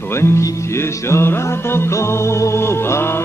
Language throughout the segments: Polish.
Błękit jeziora dokoła,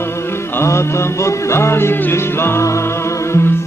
a tam w oddali gdzieś las.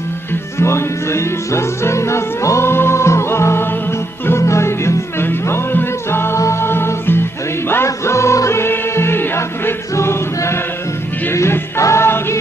Słońce i przestrzeń nas woła, tutaj więc spędź wolny czas. Hej Mazury, jakby cudne, gdzie jest taki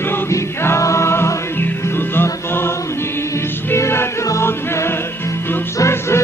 drugi kraj. Tu zapomnisz chwile trudne, tu przeżyjesz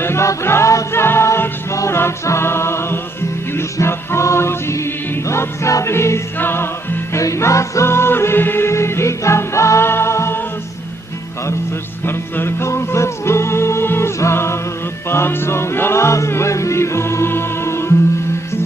trzeba wracać, pora czas. Już nadchodzi nocka bliska, hej Mazury, witam was. Harcerz z harcerką ze wzgórza patrzą na las głębi wód.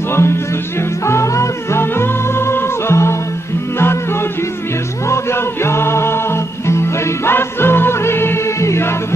Słońce się zaraz zanurza, nadchodzi zmierzchowiał wiatr. Hej Mazury, jakby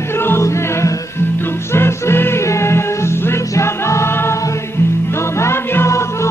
trudne, tu przeżyjesz życia maj. Do namiotu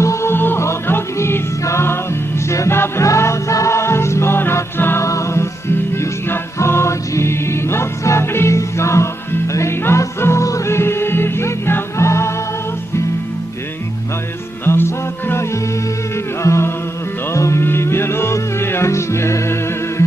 od ogniska trzeba wracać, pora czas. Już nadchodzi nocka bliska, hej Mazury, witam was. Piękna jest nasza kraina, domki bielutkie jak śnieg,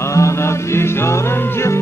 a nad jeziorem dziewczyna,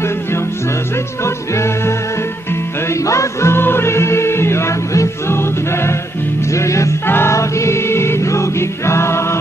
chciałbym ją przeżyć choć wiek. Hej Mazury, jak wy cudne, gdzie jest taki drugi kraj.